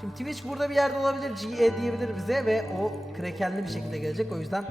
Şimdi Twitch burada bir yerde olabilir. GE diyebilir bize ve o krakenli bir şekilde gelecek. O yüzden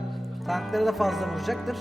tankları da fazla vuracaktır.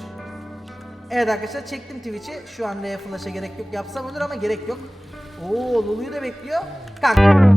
Evet arkadaşlar çektim Twitch'i. Şu an R'ye flash'a gerek yok. Yapsam olur ama gerek yok. Oo Lulu'yu da bekliyor. Kanka.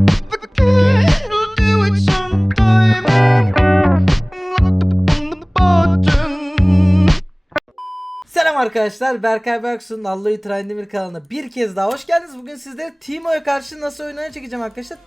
Selam arkadaşlar. Berkay Berksu'nun Alloy Trendemir kanalına bir kez daha hoş geldiniz. Bugün sizlere Timo'ya karşı nasıl oynanır çekeceğim arkadaşlar.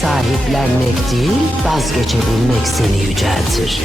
Sahiplenmek değil, vazgeçebilmek seni yüceltir.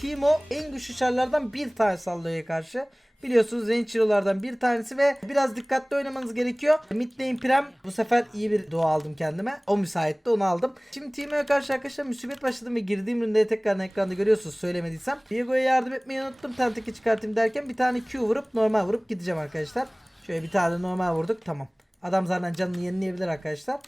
Timo en güçlü çarlardan bir tanesi Alloy'a karşı. Biliyorsunuz Zenchiro'lardan bir tanesi ve biraz dikkatli oynamanız gerekiyor. Mid lane Prem bu sefer iyi bir dua aldım kendime. O müsaitti onu aldım. Şimdi Timo'ya karşı arkadaşlar musibet başladım ve girdiğim ürünleri tekrardan ekranda görüyorsunuz söylemediysem. Diego'ya yardım etmeyi unuttum. Tenteki çıkartayım derken bir tane Q vurup normal vurup gideceğim arkadaşlar. Şöyle bir tane normal vurduk tamam. Adam zaten canını yenileyebilir arkadaşlar.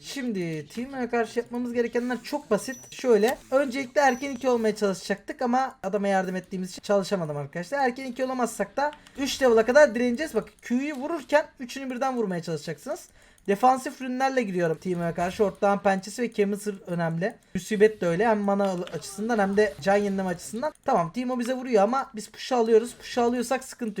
Şimdi Timo'ya karşı yapmamız gerekenler çok basit. Şöyle öncelikle erken 2 olmaya çalışacaktık ama adama yardım ettiğimiz için çalışamadım arkadaşlar. Erken 2 olamazsak da 3 level'a kadar direneceğiz. Bak Q'yu vururken 3'ünü birden vurmaya çalışacaksınız. Defansif ürünlerle giriyorum Timo'ya karşı. Ortağın pençesi ve Chemistry önemli. Müsibet de öyle. Hem mana açısından hem de can yenileme açısından. Tamam Timo bize vuruyor ama biz push'u alıyoruz. Push'u alıyorsak sıkıntı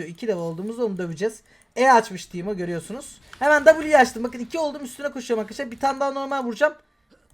yok. 2 level olduğumuzda onu döveceğiz. E açmış Timo görüyorsunuz. Hemen W'yi açtım. Bakın 2 oldum üstüne koşuyorum arkadaşlar. Bir tane daha normal vuracağım.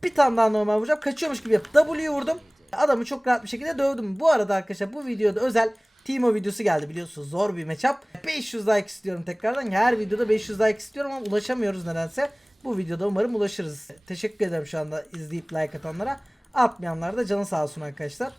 Bir tane daha normal vuracağım. Kaçıyormuş gibi yap. W'yi vurdum. Adamı çok rahat bir şekilde dövdüm. Bu arada arkadaşlar bu videoda özel Timo videosu geldi biliyorsunuz. Zor bir matchup. 500 like istiyorum tekrardan. Her videoda 500 like istiyorum ama ulaşamıyoruz nedense. Bu videoda umarım ulaşırız. Teşekkür ederim şu anda izleyip like atanlara. Atmayanlar da canı sağ olsun arkadaşlar.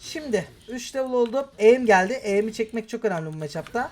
Şimdi 3 level oldu. Aim geldi. Aim'i çekmek çok önemli bu matchup'ta.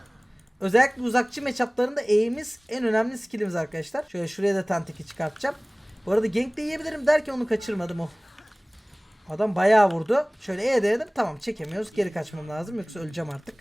Özellikle uzakçı matchup'larında aim'imiz en önemli skillimiz arkadaşlar. Şöyle şuraya da tantiki çıkartacağım. Bu arada gank de yiyebilirim derken onu kaçırmadım o. Adam bayağı vurdu. Şöyle E dedim. Tamam çekemiyoruz. Geri kaçmam lazım. Yoksa öleceğim artık.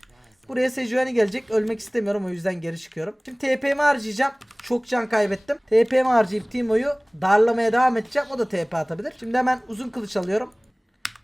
Buraya Sejuani gelecek. Ölmek istemiyorum. O yüzden geri çıkıyorum. Şimdi TP'mi harcayacağım. Çok can kaybettim. TP'mi harcayıp Timo'yu darlamaya devam edeceğim. O da TP atabilir. Şimdi hemen uzun kılıç alıyorum.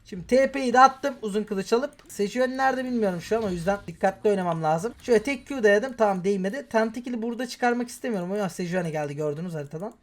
Şimdi TP'yi de attım uzun kılıç alıp. Sejuani nerede bilmiyorum şu o yüzden dikkatli oynamam lazım. Şöyle tek Q dayadım tamam değmedi. Tentakil'i burada çıkarmak istemiyorum. Yüzden Sejuani geldi gördünüz haritadan.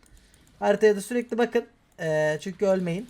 Haritaya da sürekli bakın. Ee, çünkü ölmeyin.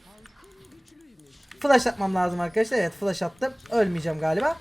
Flash atmam lazım arkadaşlar. Evet flash attım. Ölmeyeceğim galiba.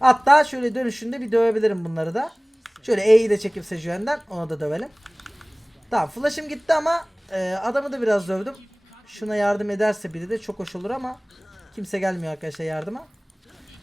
Hatta şöyle dönüşünde bir dövebilirim bunları da. Şöyle E'yi de çekip Sejuani'den onu da dövelim. Tamam flash'ım gitti ama e, adamı da biraz dövdüm. Şuna yardım ederse biri de çok hoş olur ama kimse gelmiyor arkadaşlar yardıma.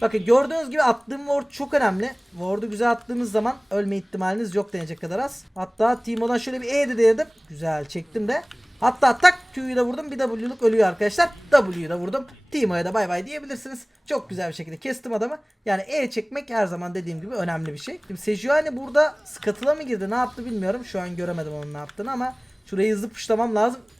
Bakın gördüğünüz gibi attığım ward çok önemli. Ward'u güzel attığımız zaman ölme ihtimaliniz yok denecek kadar az. Hatta Timo'dan şöyle bir E de denedim. Güzel çektim de. Hatta tak Q'yu da vurdum. Bir W'luk ölüyor arkadaşlar. W'yu da vurdum. Timo'ya da bay bay diyebilirsiniz. Çok güzel bir şekilde kestim adamı. Yani E çekmek her zaman dediğim gibi önemli bir şey. Şimdi Sejuani burada skatıla mı girdi ne yaptı bilmiyorum. Şu an göremedim onun ne yaptığını ama şurayı hızlı puşlamam lazım.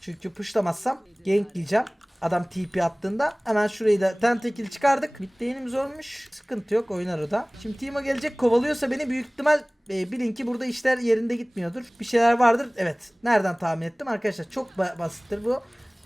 Çünkü puşlamazsam gank diyeceğim. Adam TP attığında hemen şurayı da tentekil çıkardık. Midlane'imiz olmuş. Sıkıntı yok oynar o da. Şimdi Timo gelecek kovalıyorsa beni büyük ihtimal e, bilin ki burada işler yerinde gitmiyordur. Bir şeyler vardır. Evet. Nereden tahmin ettim arkadaşlar? Çok ba- basittir bu.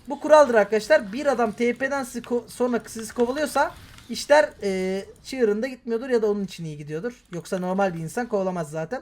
Bu kuraldır arkadaşlar. Bir adam TP'den sizi sonra sizi kovalıyorsa işler e, çığırında gitmiyordur ya da onun için iyi gidiyordur. Yoksa normal bir insan kovalamaz zaten.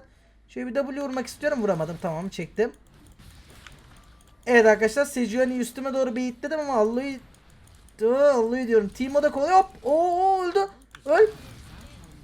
Şöyle bir W vurmak istiyorum. Vuramadım. Tamam çektim. Evet arkadaşlar Sejuani üstüme doğru beyitledim ama Allah'ı Aa, Allah'ı diyorum. Timo da kolay. Hop. Oo öldü. Öl.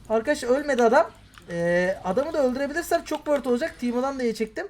Arkadaş ölmedi adam. Ee, adamı da öldürebilirsem çok word olacak. Timo'dan da iyi çektim.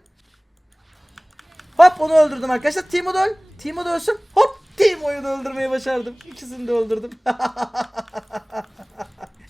Hop onu öldürdüm arkadaşlar. Timo da öl. Timo da ölsün. Hop. Timo'yu da öldürmeyi başardım. İkisini de öldürdüm.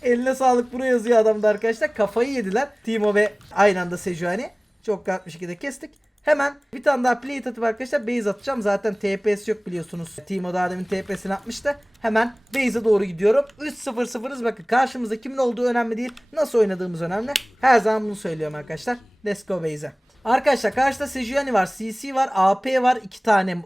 Eline sağlık buraya yazıyor adamda arkadaşlar. Kafayı yediler. Timo ve aynı anda Sejuani. Çok rahat bir şekilde kestik. Hemen bir tane daha plate atıp arkadaşlar base atacağım. Zaten TPS yok biliyorsunuz. Timo daha demin TPS'ini atmıştı. Hemen base'e doğru gidiyorum. 3-0-0'ız bakın karşımızda kimin olduğu önemli değil. Nasıl oynadığımız önemli. Her zaman bunu söylüyorum arkadaşlar. Let's go base'e. Arkadaşlar karşıda Sejuani var, CC var, AP var. iki tane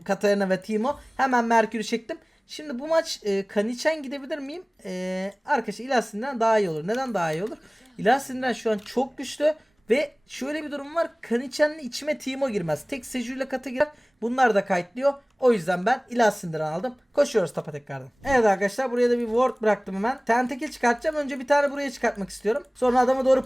Katarina ve Timo. Hemen Merkür'ü çektim. Şimdi bu maç e, Kanichen gidebilir miyim? E, arkadaşlar İlasin'den daha iyi olur. Neden daha iyi olur? İlasin'den şu an çok güçlü. Ve şöyle bir durum var. Kanichen'le içime Timo girmez. Tek Seju ile katı girer. Bunlar da kayıtlıyor. O yüzden ben İlasin'den aldım. Koşuyoruz tapa tekrardan. Evet arkadaşlar buraya da bir ward bıraktım hemen. Tentekil çıkartacağım. Önce bir tane buraya çıkartmak istiyorum. Sonra adama doğru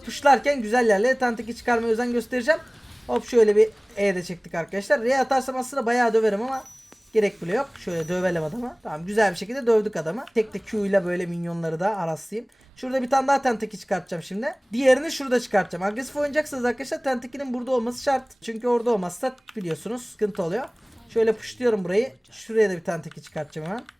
pushlarken güzel yerlere tentekil çıkarmaya özen göstereceğim. Hop şöyle bir E de çektik arkadaşlar. R atarsam aslında bayağı döverim ama gerek bile yok. Şöyle dövelim adamı. Tamam güzel bir şekilde dövdük adamı. Tek de Q ile böyle minyonları da araslayayım. Şurada bir tane daha tentaki çıkartacağım şimdi. Diğerini şurada çıkartacağım. Agresif oynayacaksanız arkadaşlar tentakinin burada olması şart. Çünkü orada olmazsa biliyorsunuz sıkıntı oluyor. Şöyle puşluyorum burayı. Şuraya da bir tane teki çıkartacağım hemen.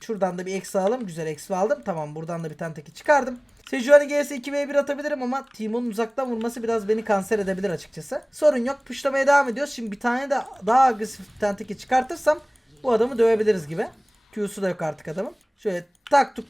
Şuradan da bir eksi alalım. Güzel eksi aldım. Tamam buradan da bir tane teki çıkardım. Sejuani gelirse 2v1 atabilirim ama Team'un uzaktan vurması biraz beni kanser edebilir açıkçası. Sorun yok. Puşlamaya devam ediyoruz. Şimdi bir tane de daha agresif bir tane teki çıkartırsam bu adamı dövebiliriz gibi. Q'su da yok artık adamın. Şöyle tak tuk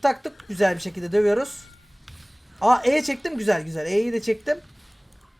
güzel bir şekilde dövüyoruz. Aa E çektim güzel güzel. E'yi de çektim.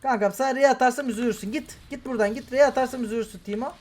Kankam sen R'ye atarsam üzülürsün. Git. Git buradan git. R'ye atarsam üzülürsün Timo.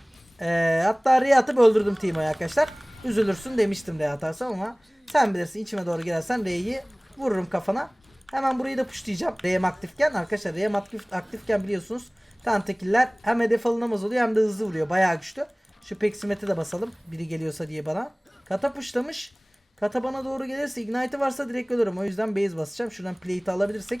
Ee, hatta R'ye atıp öldürdüm Timo'yu arkadaşlar. Üzülürsün demiştim R'ye atarsam ama sen bilirsin içime doğru girersen R'yi vururum kafana. Hemen burayı da pushlayacağım. R'ye aktifken arkadaşlar R'ye aktif, aktifken biliyorsunuz Tentakiller hem hedef alınamaz oluyor hem de hızlı vuruyor. Bayağı güçlü. Şu Peximet'e de basalım. Biri geliyorsa diye bana. Kata pushlamış. Kata bana doğru gelirse Ignite'ı varsa direkt ölürüm. O yüzden base basacağım. Şuradan plate'i alabilirsek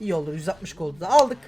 iyi olur. 160 goldu da aldık.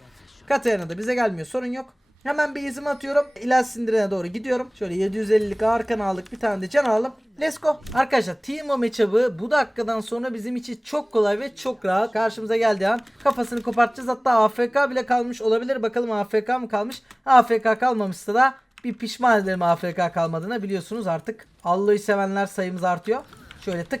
Katarina da bize gelmiyor. Sorun yok. Hemen base'imi atıyorum. İlaç sindirene doğru gidiyorum. Şöyle 750'lik arkana aldık. Bir tane de can alalım. Let's go. Arkadaşlar Teemo matchup'ı bu dakikadan sonra bizim için çok kolay ve çok rahat. Karşımıza geldiği an kafasını kopartacağız. Hatta AFK bile kalmış olabilir. Bakalım AFK mı kalmış? AFK kalmamışsa da bir pişman ederim AFK kalmadığına. Biliyorsunuz artık Allah'ı sevenler sayımız artıyor. Şöyle tık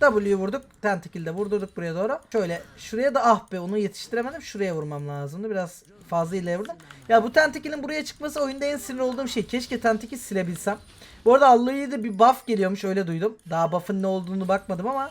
W vurduk. Tentakill'de vurdurduk buraya doğru. Şöyle şuraya da ah be onu yetiştiremedim. Şuraya vurmam lazımdı. Biraz fazla ileri vurdum. Ya bu Tentakill'in buraya çıkması oyunda en sinir olduğum şey. Keşke Tentakill silebilsem. Bu arada Allah'ı da bir buff geliyormuş öyle duydum. Daha buff'ın ne olduğunu bakmadım ama.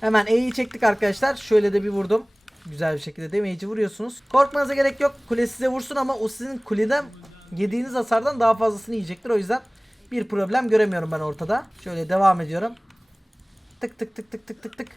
Hemen E'yi çektik arkadaşlar. Şöyle de bir vurdum. Güzel bir şekilde damage'i vuruyorsunuz. Korkmanıza gerek yok. Kule size vursun ama o sizin kuleden yediğiniz hasardan daha fazlasını yiyecektir. O yüzden bir problem göremiyorum ben ortada. Şöyle devam ediyorum. Tık tık tık tık tık tık tık.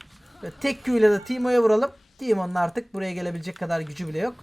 Tek Q ile de Timo'ya vuralım. Timo'nun artık buraya gelebilecek kadar gücü bile yok.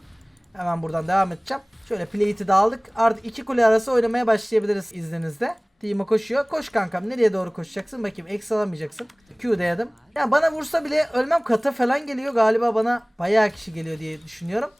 Hemen buradan devam edeceğim. Şöyle plate'i de aldık. Artık iki kule arası oynamaya başlayabiliriz izninizle. Timo koşuyor. Koş kankam. Nereye doğru koşacaksın? Bakayım. X alamayacaksın. Q dayadım. Ya bana vursa bile ölmem kata falan geliyor. Galiba bana bayağı kişi geliyor diye düşünüyorum.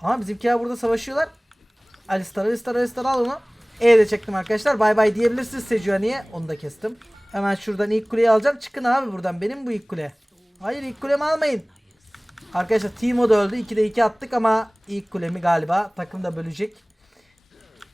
Ama bizimkiler burada savaşıyorlar. Alistar, Alistar, Alistar al onu. E de çektim arkadaşlar. Bay bay diyebilirsiniz Sejuani'ye. Onu da kestim. Hemen şuradan ilk kuleyi alacağım. Çıkın abi buradan. Benim bu ilk kule. Hayır ilk kulemi almayın. Arkadaşlar Timo da öldü. 2'de 2 attık ama ilk kulemi galiba takım da bölecek.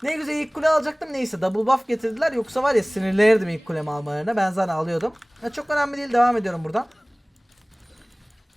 Ne güzel ilk kule alacaktım. Neyse double buff getirdiler. Yoksa var ya sinirlenirdim ilk kulemi almalarına. Ben zaten alıyordum. Ya çok önemli değil. Devam ediyorum buradan.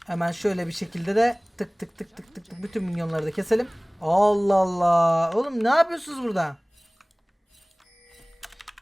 Hemen şöyle bir şekilde de tık tık tık tık tık tık bütün minyonları da keselim. Allah Allah. Oğlum ne yapıyorsunuz burada?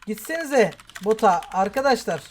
Gitsenize bota arkadaşlar.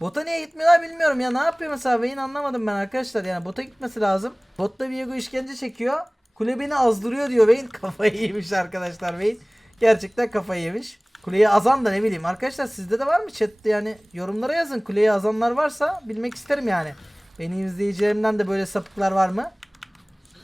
Bota niye gitmiyorlar bilmiyorum ya. Ne yapıyor mesela Vayne anlamadım ben arkadaşlar. Yani bota gitmesi lazım. Botta Viego işkence çekiyor. Kule beni azdırıyor diyor Vayne. Kafayı yemiş arkadaşlar Vayne. Gerçekten kafayı yemiş. Kuleyi azan da ne bileyim. Arkadaşlar sizde de var mı chatte yani yorumlara yazın. Kuleyi azanlar varsa bilmek isterim yani. Benim izleyicilerimden de böyle sapıklar var mı?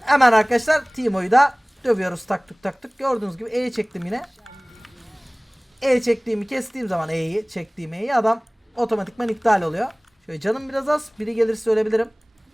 Hemen arkadaşlar Timo'yu da dövüyoruz taktık taktık. Gördüğünüz gibi E'ye çektim yine. E çektiğimi kestiğim zaman E'yi çektiğim E'yi adam otomatikman iptal oluyor. Şöyle canım biraz az. Biri gelirse ölebilirim.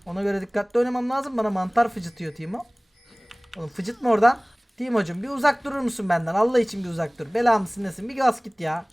Ona göre dikkatli oynamam lazım. Bana mantar fıcıtıyor Timo. Oğlum fıcıtma oradan. Timo'cum bir uzak durur musun benden? Allah için bir uzak dur. Bela mısın nesin? Bir gaz git ya.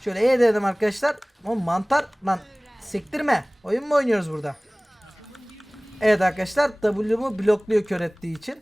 Şöyle E dedim arkadaşlar. Oğlum mantar lan sektirme. Oyun mu oynuyoruz burada? Evet arkadaşlar W'mu blokluyor kör ettiği için.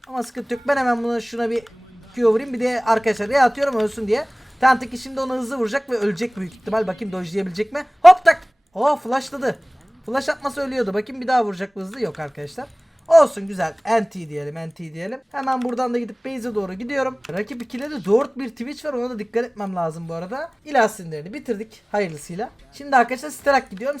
Ama sıkıntı yok. Ben hemen buna şuna bir Q vurayım. Bir de arkadaşlar ya atıyorum ölsün diye. Tantik şimdi onu hızlı vuracak ve ölecek büyük ihtimal. Bakayım dojlayabilecek mi? Hop tak. Oh flashladı. Flash atması ölüyordu. Bakayım bir daha vuracak mı hızlı? Yok arkadaşlar. Olsun güzel. NT diyelim NT diyelim. Hemen buradan da gidip base'e doğru gidiyorum. Rakip ikide de 4 bir Twitch var. Ona da dikkat etmem lazım bu arada. İlah sinirlerini bitirdik. Hayırlısıyla. Şimdi arkadaşlar Sterak gidiyorum.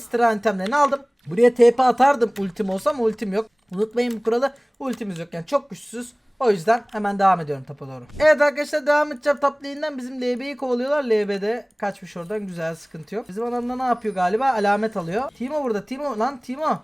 Sterak itemlerini aldım. Buraya TP atardım ultim olsa ama ultim yok. Unutmayın bu kuralı. Ultimiz yok yani çok güçsüz. O yüzden hemen devam ediyorum tapa doğru. Evet arkadaşlar devam edeceğim top lane'den. Bizim LB'yi kovalıyorlar. LB'de kaçmış oradan. Güzel sıkıntı yok. Bizim adamda ne yapıyor galiba? Alamet alıyor. Timo burada. Timo lan Timo.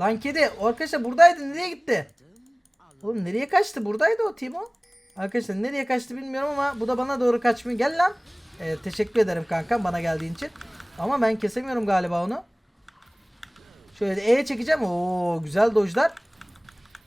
Lan kedi. Arkadaşlar buradaydı. Nereye gitti? Oğlum nereye kaçtı? Buradaydı o Timo. Arkadaşlar nereye kaçtı bilmiyorum ama bu da bana doğru kaçmıyor. Gel lan. Ee, teşekkür ederim kankam bana geldiğin için. Ama ben kesemiyorum galiba onu. Şöyle E'ye çekeceğim. Oo güzel dojlar.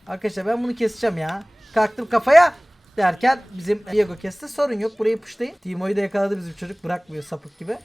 Arkadaşlar ben bunu keseceğim ya. Kalktım kafaya derken bizim Diego kesti. Sorun yok. Burayı puşlayın. Timo'yu da yakaladı bizim çocuk. Bırakmıyor sapık gibi.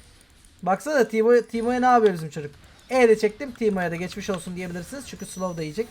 Baksana Timo, Timo'ya ne yapıyor bizim çocuk? E de çektim. Timo'ya da geçmiş olsun diyebilirsiniz. Çünkü slow da yiyecek.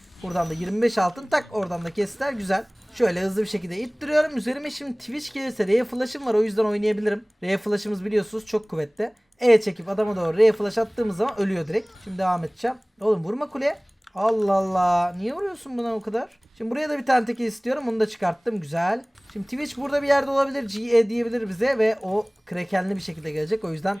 Buradan da 25 altın tak. Oradan da kestiler. Güzel. Şöyle hızlı bir şekilde ittiriyorum. Üzerime şimdi Twitch gelirse R flash'ım var. O yüzden oynayabilirim. R flash'ımız biliyorsunuz çok kuvvetli. E çekip adama doğru R flash attığımız zaman ölüyor direkt. Şimdi devam edeceğim. Oğlum vurma kuleye. Allah Allah. Niye vuruyorsun buna o kadar? Şimdi buraya da bir tane teki istiyorum. Onu da çıkarttım. Güzel. Şimdi Twitch burada bir yerde olabilir. GE diyebilir bize ve o krakenli bir şekilde gelecek. O yüzden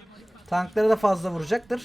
tanklara da fazla vuracaktır.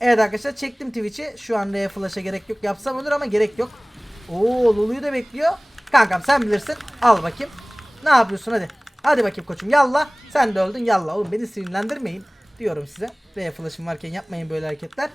Evet arkadaşlar çektim Twitch'i. Şu an R flash'a gerek yok. Yapsam olur ama gerek yok. Oo Lulu'yu da bekliyor. Kankam sen bilirsin. Al bakayım. Ne yapıyorsun hadi. Hadi bakayım koçum yallah. Sen de öldün yallah. Oğlum beni sinirlendirmeyin. Diyorum size. R flash'ım varken yapmayın böyle hareketler.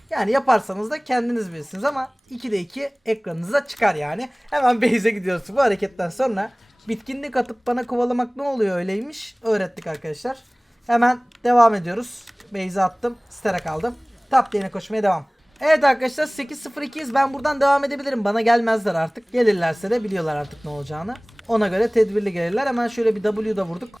Yani yaparsanız da kendiniz bilirsiniz ama 2'de 2 ekranınıza çıkar yani. Hemen base'e gidiyoruz bu hareketten sonra. Bitkinlik atıp bana kovalamak ne oluyor öyleymiş. Öğrettik arkadaşlar. Hemen devam ediyoruz. Base'e attım. Stere kaldım. Top lane'e koşmaya devam. Evet arkadaşlar 8-0-2'yiz. Ben buradan devam edebilirim. Bana gelmezler artık. Gelirlerse de biliyorlar artık ne olacağını. Ona göre tedbirli gelirler. Hemen şöyle bir W'da vurduk.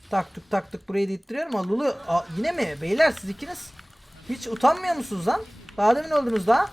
Taktık taktık burayı da ittiriyorum. Lulu yine mi? Beyler siz ikiniz hiç utanmıyor musunuz lan? Daha demin öldünüz daha.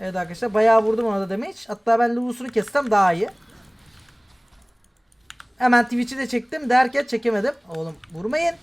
Evet arkadaşlar bayağı vurdum ona da damage. Hatta ben Lulu'sunu kessem daha iyi. Hemen Twitch'i de çektim derken çekemedim. Oğlum vurmayın.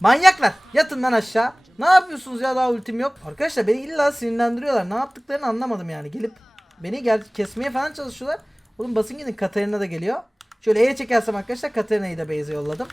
Manyaklar. Yatın lan aşağı. Ne yapıyorsunuz ya daha ultim yok. Arkadaşlar beni illa sinirlendiriyorlar. Ne yaptıklarını anlamadım yani. Gelip beni gel kesmeye falan çalışıyorlar. Oğlum basın gidin Katarina da geliyor. Şöyle E'ye çekersem arkadaşlar Katarina'yı da base'e yolladım.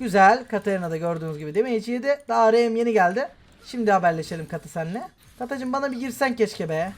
Güzel. Katarina da gördüğünüz gibi damage yedi. Daha RM yeni geldi. Şimdi haberleşelim Katı senle. Katacım bana bir girsen keşke be.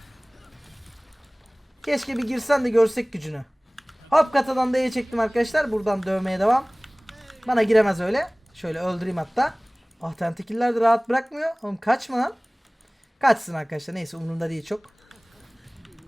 Keşke bir girsen de görsek gücünü. Hop Kata'dan da E'ye çektim arkadaşlar. Buradan dövmeye devam. Bana giremez öyle. Şöyle öldüreyim hatta. Ah tentakiller de rahat bırakmıyor. Oğlum kaçma lan. Kaçsın arkadaşlar. Neyse umurumda değil çok.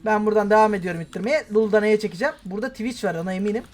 Ben buradan devam ediyorum ittirmeye. Lulu'dan E'ye çekeceğim. Burada Twitch var ona eminim.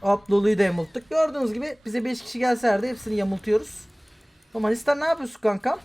Hop Lulu'yu da yamulttuk. Gördüğünüz gibi bize 5 kişi gelselerdi hepsini yamultuyoruz. Romanistan ne yapıyorsun kankam?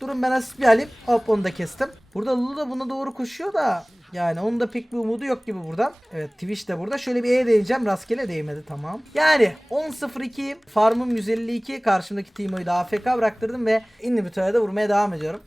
Durun ben asist bir alayım. Hop onu da kestim. Burada Lulu da buna doğru koşuyor da. Yani onun da pek bir umudu yok gibi buradan. Evet Twitch de burada. Şöyle bir E değineceğim. Rastgele değmedi tamam. Yani 10-0-2'yim. Farmım 152. Karşımdaki Timo'yu da AFK bıraktırdım ve inhibitöre de vurmaya devam ediyorum.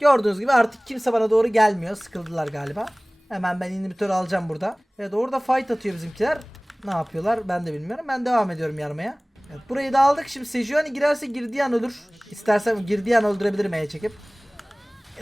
Gördüğünüz gibi artık kimse bana doğru gelmiyor. Sıkıldılar galiba. Hemen ben inhibitör alacağım burada. Evet orada fight atıyor bizimkiler. Ne yapıyorlar ben de bilmiyorum. Ben devam ediyorum yarmaya. Evet, burayı da aldık. Şimdi Sejuani girerse girdiği an ölür. İstersem girdiği öldürebilirim E'ye çekip.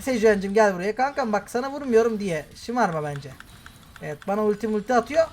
Sejuani'cim gel buraya. Kankam bak sana vurmuyorum diye. Şımarma bence. Evet bana ulti multi atıyor.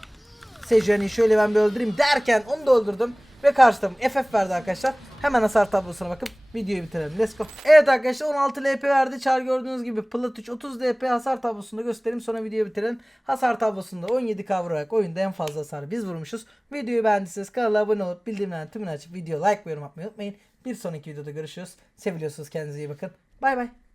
Sejuani'yi şöyle ben bir öldüreyim derken onu da öldürdüm. Ve karşı takım FF verdi arkadaşlar. Hemen hasar tablosuna bakıp videoyu bitirelim. Let's go. Evet arkadaşlar 16 LP verdi. Çar gördüğünüz gibi Plat 3 30 LP hasar tablosunda göstereyim. Sonra videoyu bitirelim. Hasar tablosunda 17k vurarak oyunda en fazla hasar biz vurmuşuz. Videoyu beğendiyseniz kanala abone olup bildirimlerini tümünü açıp video like ve yorum atmayı unutmayın. Bir sonraki videoda görüşürüz. Seviliyorsunuz kendinize iyi bakın. Bay bay.